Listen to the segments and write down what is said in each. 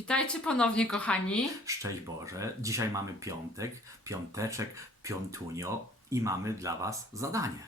Witajcie ponownie, kochani. Szczęść Boże. Dzisiaj mamy piątek, piąteczek, piątunio i mamy dla Was zadanie.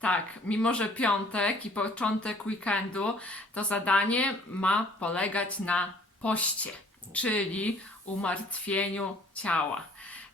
Tak, mimo że piątek i początek weekendu, to zadanie ma polegać na poście, czyli umartwieniu ciała.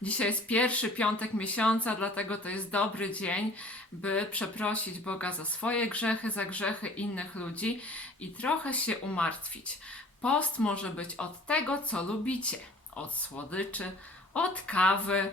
Dzisiaj jest pierwszy piątek miesiąca, dlatego to jest dobry dzień, by przeprosić Boga za swoje grzechy, za grzechy innych ludzi i trochę się umartwić. Post może być od tego, co lubicie: od słodyczy, od kawy,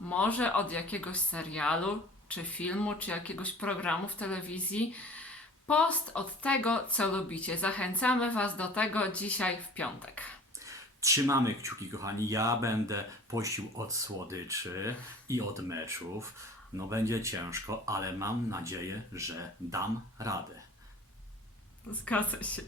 może od jakiegoś serialu, czy filmu, czy jakiegoś programu w telewizji. Post od tego, co lubicie. Zachęcamy Was do tego dzisiaj w piątek. Trzymamy kciuki, kochani. Ja będę pościł od słodyczy i od meczów. No będzie ciężko, ale mam nadzieję, że dam radę. Zgadza się.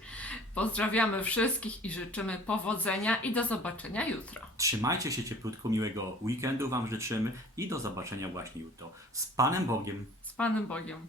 Pozdrawiamy wszystkich i życzymy powodzenia i do zobaczenia jutro. Trzymajcie się cieplutko, miłego weekendu Wam życzymy i do zobaczenia właśnie jutro. Z Panem Bogiem. Z Panem Bogiem.